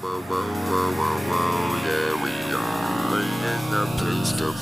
whoa, whoa, whoa, whoa, whoa, yeah, we are in the midst of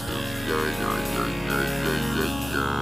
yeah, yeah, yeah, yeah, yeah, yeah, yeah.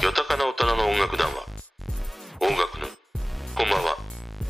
豊かな大人の音楽談話音楽のこんばんは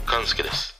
勘介です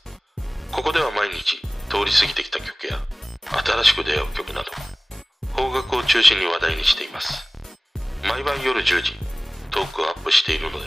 ここでは毎日通り過ぎてきた曲や新しく出会う曲など邦楽を中心に話題にしています毎晩夜10時トークをアップしているので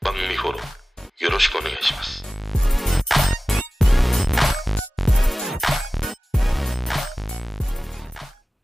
番組フォローよろしくお願いします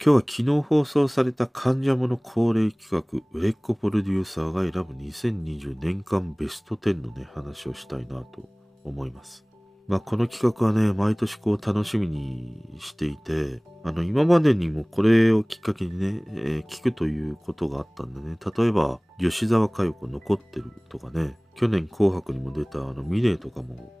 今日は昨日放送された患者もの恒例企画、売れっ子プロデューサーが選ぶ2020年間ベスト10のね、話をしたいなと思います。まあこの企画はね、毎年こう楽しみにしていて、あの今までにもこれをきっかけにね、えー聞くということがあったんでね、例えば吉沢佳代子残ってるとかね、去年紅白にも出たあのミレーとかも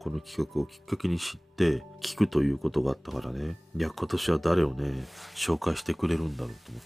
この企画をきっかけに知って聞くということがあったからね、いや今年は誰をね、紹介してくれるんだろうと思っ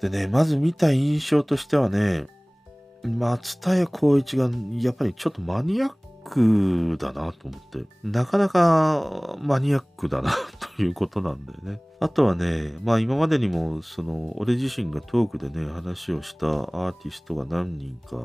て。でね、まず見た印象としてはね、松田谷光一がやっぱりちょっとマニアックだなと思って、なかなかマニアックだないうことなんだよね。あとはね、まあ今までにもその俺自身がトークでね話をしたアーティストが何人か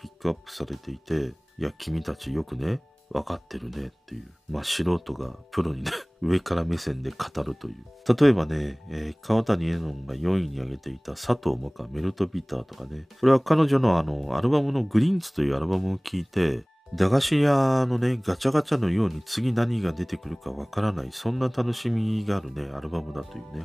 ピックアップされていて、いや君たちよくね、分かってるねっていう、まあ素人がプロにね、上から目線で語るという。例えばね、えー川谷絵音が4位に挙げていた佐藤萌歌メルトビターとかね、これは彼女のあのアルバムのグリーンツというアルバムを聴いて、駄菓子屋のね、ガチャガチャのように次何が出てくるかわからない、そんな楽しみがあるね、アルバムだというね、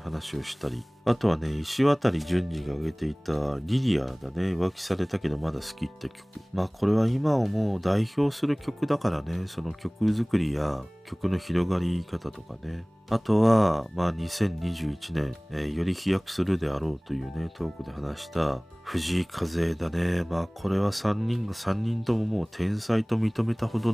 話をしたり、あとはね、石渡淳二が挙げていたリリアだね、浮気されたけどまだ好きって曲。まあこれは今をもう代表する曲だからね、その曲作りや曲の広がり方とかね。あとは、まあ2021年、えーより飛躍するであろうというね、トークで話した藤井風だね。まあこれは3人が3人とももう天才と認めたほど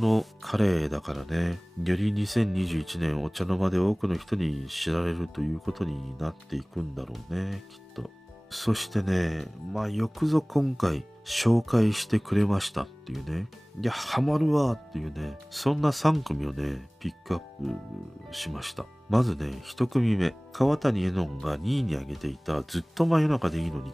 の彼だからね。より2021年お茶の間で多くの人に知られるということになっていくんだろうね、きっと。そしてね、まあよくぞ今回紹介してくれましたっていうね。いや、ハマるわっていうね、そんな3組をね、ピックアップしました。まずね、1組目、川谷絵音が2位に挙げていたずっと真夜中でいいのに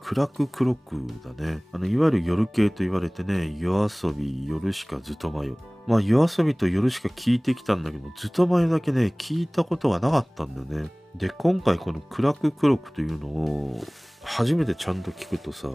暗く黒くだね。あの、いわゆる夜系と言われてね、夜遊び、夜しかずっと真夜。まあ、夜遊びと夜しか聞いてきたんだけど、ずっと真夜だけね、聞いたことがなかったんだよね。で、今回この暗く黒くというのを初めてちゃんと聞くとさ、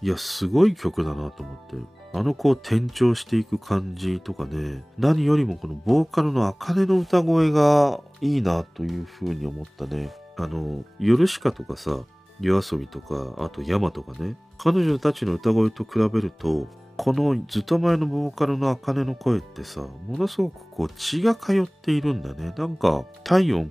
いや、すごい曲だなと思って。あのこう転調していく感じとかね、何よりもこのボーカルの茜の歌声がいいなというふうに思ったね。あの、ヨルシカとかさ、夜遊びとか、あとヤマとかね、彼女たちの歌声と比べると、このずっと前のボーカルの茜の声ってさ、ものすごくこう血が通っているんだね。なんか体温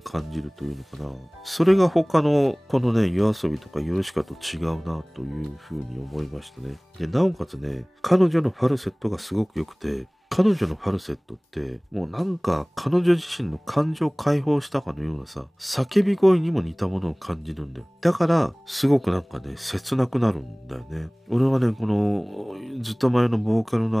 感じるというのかな。それが他のこのね、夜遊びとかヨルシカと違うなというふうに思いましたね。で、なおかつね、彼女のファルセットがすごく良くて、彼女のファルセットって、もうなんか彼女自身の感情を解放したかのようなさ、叫び声にも似たものを感じるんだよ。だから、すごくなんかね、切なくなるんだよね。俺はね、この、ずっと前のボーカルの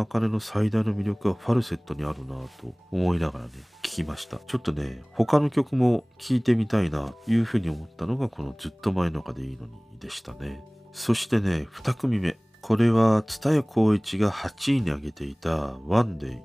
茜の最大の魅力はファルセットにあるなぁと思いながらね、聞きました。ちょっとね、他の曲も聴いてみたいな、というふうに思ったのが、このずっと前の中でいいのにでしたね。そしてね、二組目。これは、蔦谷光一が8位に挙げていた、ワンデイ、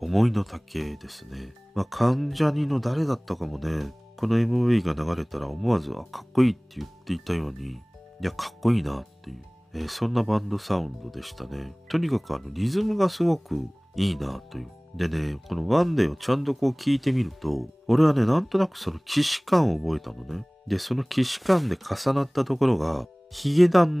思いの丈ですね。まあ、関ジャニの誰だったかもね、この MV が流れたら思わず、あ、かっこいいって言っていたように、いや、かっこいいなっていう、えーそんなバンドサウンドでしたね。とにかくあの、リズムがすごくいいなという。でね、このワンデーをちゃんとこう聞いてみると、俺はね、なんとなくその既視感を覚えたのね。で、その既視感で重なったところが、ヒゲダン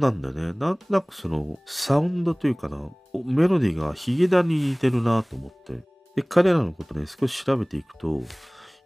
なんだよね。なんとなくそのサウンドというかな、メロディーがヒゲダンに似てるなと思って。で、彼らのことね、少し調べていくと、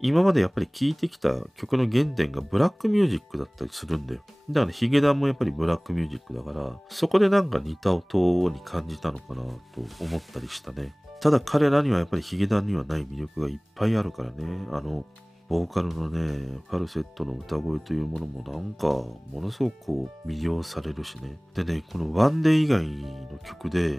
今までやっぱり聴いてきた曲の原点がブラックミュージックだったりするんだよ。だからヒゲダンもやっぱりブラックミュージックだから、そこでなんか似た音に感じたのかなと思ったりしたね。ただ彼らにはやっぱりヒゲダンにはない魅力がいっぱいあるからね。あの、ボーカルのね、ファルセットの歌声というものもなんか、ものすごくこう、魅了されるしね。でね、このワンデー以外の曲で、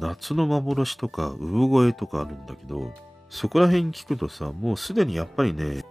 夏の幻とか、産声とかあるんだけど、そこら辺聞くとさ、もうすでにやっぱりね、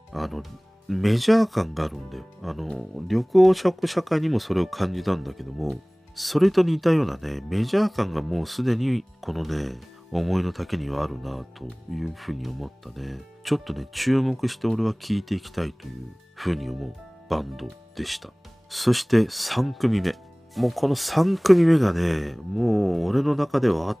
あの、メジャー感があるんだよ。あの、旅行者社会にもそれを感じたんだけども、それと似たようなね、メジャー感がもうすでにこのね、思いの丈にはあるなというふうに思ったね。ちょっとね、注目して俺は聴いていきたいというふうに思うバンドでした。そして3組目。もうこの3組目がね、もう俺の中では圧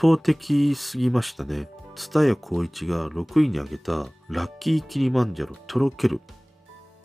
倒的すぎましたね。蔦谷光一が6位に挙げたラッキーキリマンジャロとろける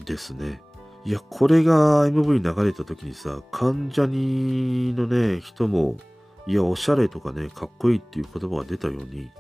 ですね。いや、これが MV 流れた時にさ、関ジャニのね、人も、いや、おしゃれとかね、かっこいいっていう言葉が出たように、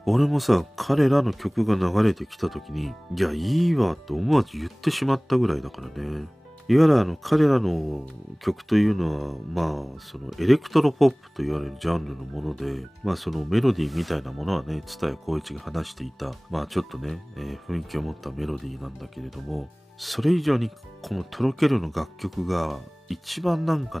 俺もさ、彼らの曲が流れてきた時に、いや、いいわって思わず言ってしまったぐらいだからね。いわゆるあの、彼らの曲というのは、まあ、そのエレクトロポップと言われるジャンルのもので、まあそのメロディーみたいなものはね、蔦谷好位置が話していた、まあちょっとね、えー、雰囲気を持ったメロディーなんだけれども、それ以上にこのとろけるの楽曲が一番なんか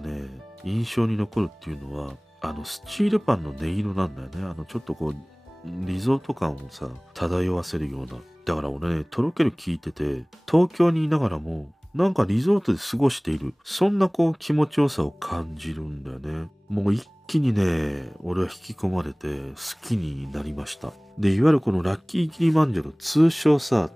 ね、印象に残るっていうのは、あのスチールパンの音色なんだよね。あのちょっとこう、リゾート感をさ、漂わせるような。だから俺ね、とろける聞いてて、東京にいながらも、なんかリゾートで過ごしている。そんなこう気持ちよさを感じるんだよね。もう一気にね、俺は引き込まれて好きになりました。で、いわゆるこのラッキーキリマンジャロ、通称さ、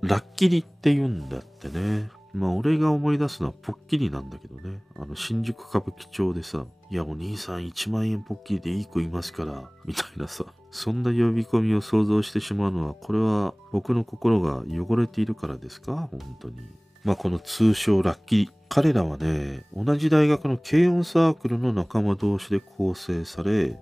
ラッキリって言うんだってね。まあ俺が思い出すのはポッキリなんだけどね。あの新宿歌舞伎町でさ、いやお兄さん1万円ポッキリでいい子いますから、みたいなさ。そんな呼び込みを想像してしまうのは、これは僕の心が汚れているからですか？本当に。まあ、この通称ラッキー。彼らはね、同じ大学の軽音サークルの仲間同士で構成され、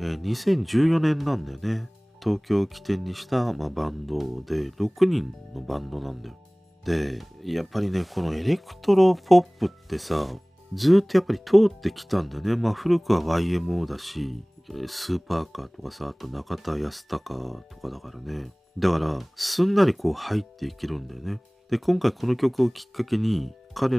えー、2014年なんだよね。東京を起点にした、まあ、バンドで、6人のバンドなんだよ。で、やっぱりね、このエレクトロポップってさ、ずっとやっぱり通ってきたんだよね。まあ古くは YMO だし、スーパーカーとかさ、あと中田ヤスタカとかだからね。だから、すんなりこう入っていけるんだよね。で、今回この曲をきっかけに、彼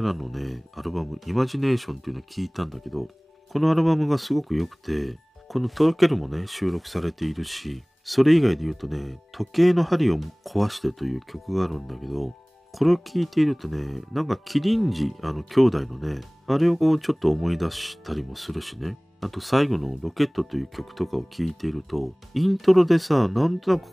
らのね、アルバム、イマジネーションっていうのを聞いたんだけど、このアルバムがすごく良くて、このトロケルもね、収録されているし、それ以外で言うとね、時計の針を壊してという曲があるんだけど、これを聞いているとね、なんかキリンジ、あの兄弟のね、あれをちょっと思い出したりもするしね。あと最後のロケットという曲とかを聴いていると、イントロでさ、なんとなく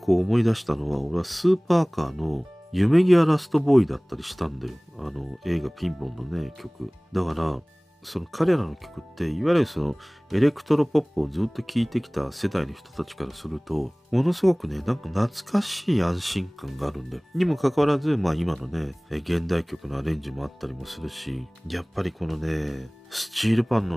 こう思い出したのは、俺はスーパーカーの夢際ラストボーイだったりしたんだよ。あの、映画ピンポンのね、曲。だから、その彼らの曲って、いわゆるそのエレクトロポップをずっと聴いてきた世代の人たちからすると、ものすごくね、なんか懐かしい安心感があるんだよ。にもかかわらず、まあ今のね、現代曲のアレンジもあったりもするし、やっぱりこのね、スチールパンの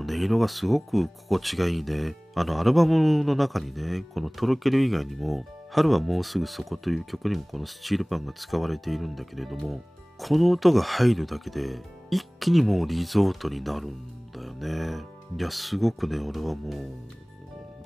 音色がすごく心地がいいね。あのアルバムの中にね、このとろける以外にも、春はもうすぐそこという曲にもこのスチールパンが使われているんだけれども、この音が入るだけで一気にもうリゾートになるんだよね。いや、すごくね、俺はもう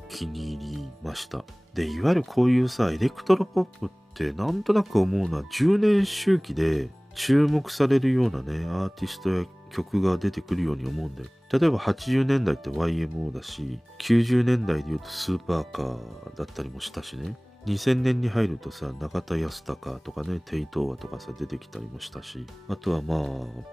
気に入りました。で、いわゆるこういうさ、エレクトロポップってなんとなく思うのは10年周期で注目されるようなね、アーティストや曲が出てくるように思うんだよ。例えば80年代って YMO だし、90年代で言うとスーパーカーだったりもしたしね。2000年に入るとさ、中田ヤスタカとかね、テイ・トウワとかさ、出てきたりもしたし、あとはまあ、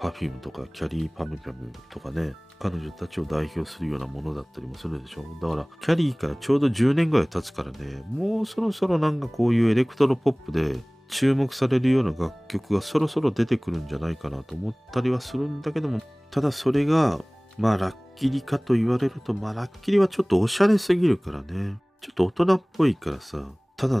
Perfume とかきゃりーぱみゅぱみゅとかね、彼女たちを代表するようなものだったりもするでしょ。だから、きゃりーからちょうど10年ぐらい経つからね、もうそろそろなんかこういうエレクトロポップで注目されるような楽曲がそろそろ出てくるんじゃないかなと思ったりはするんだけども、ただそれが、まあ、ラッキリかと言われると、まあ、ラッキリはちょっとおしゃれすぎるからね。ちょっと大人っぽいからさ、ただ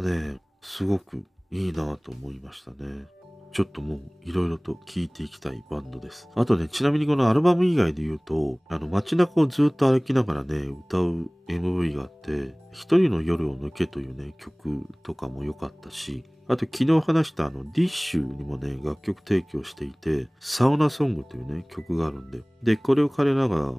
ね、すごくいいなと思いましたね。ちょっともういろいろと聴いていきたいバンドです。あとね、ちなみにこのアルバム以外で言うと、あの街中をずっと歩きながらね、歌う MV があって、一人の夜を抜けというね、曲とかも良かったし、あと昨日話したあのディッシュにもね、楽曲提供していて、サウナソングというね、曲があるんで。で、これを彼らが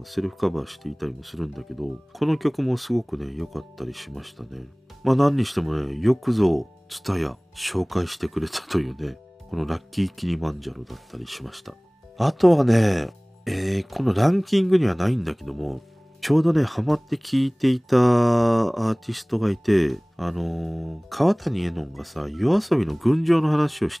セルフカバーしていたりもするんだけど、この曲もすごくね、良かったりしましたね。まあ何にしてもね、よくぞ、ツタヤ紹介してくれたというね、このラッキーキリマンジャロだったりしました。あとはね、えー、このランキングにはないんだけども、ちょうどね、ハマって聴いていたアーティストがいて、あのー川谷絵音がさ、夜遊びの群青の話をし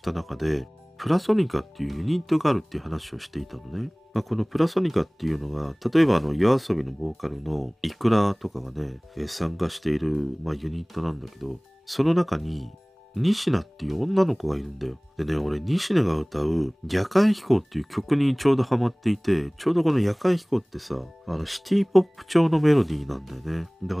た中で、プラソニカっていうユニットがあるっていう話をしていたのね。まあ、このプラソニカっていうのが、例えばあの夜遊びのボーカルのイクラとかがね、参加している、まあ、ユニットなんだけど、その中に、西名っていう女の子がいるんだよ。でね、俺、西名が歌う夜間飛行っていう曲にちょうどハマっていて、ちょうどこの夜間飛行ってさ、あの、シティポップ調のメロディーなんだよね。だか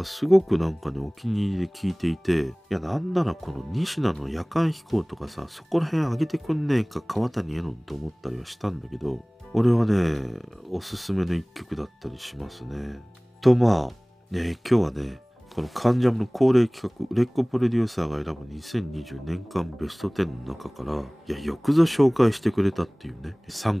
らすごくなんかね、お気に入りで聴いていて、いや、なんならこの西名の夜間飛行とかさ、そこら辺上げてくんねえか、川谷絵音と思ったりはしたんだけど、俺はね、おすすめの一曲だったりしますね。とまあ、ね、今日はね、この関ジャムの恒例企画、売れっ子プロデューサーが選ぶ2020年間ベスト10の中から、いや、よくぞ紹介してくれたっていうね、3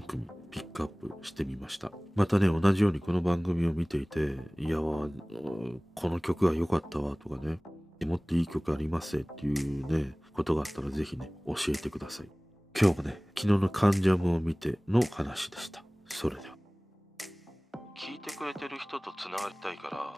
組ピックアップしてみました。またね、同じようにこの番組を見ていて、いや、この曲が良かったわとかね、もっといい曲ありますっていうね、ことがあったらぜひね、教えてください。今日もね、昨日の患者もを見ての話でした。それでは。聞いてくれてる人とつながりたいから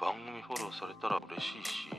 番組フォローされたら嬉しいし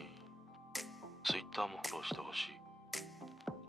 Twitter もフォローしてほしい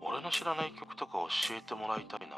俺の知らない曲とか教えてもらいたいな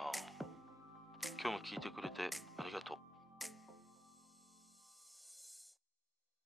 今日も聞いてくれてありがとう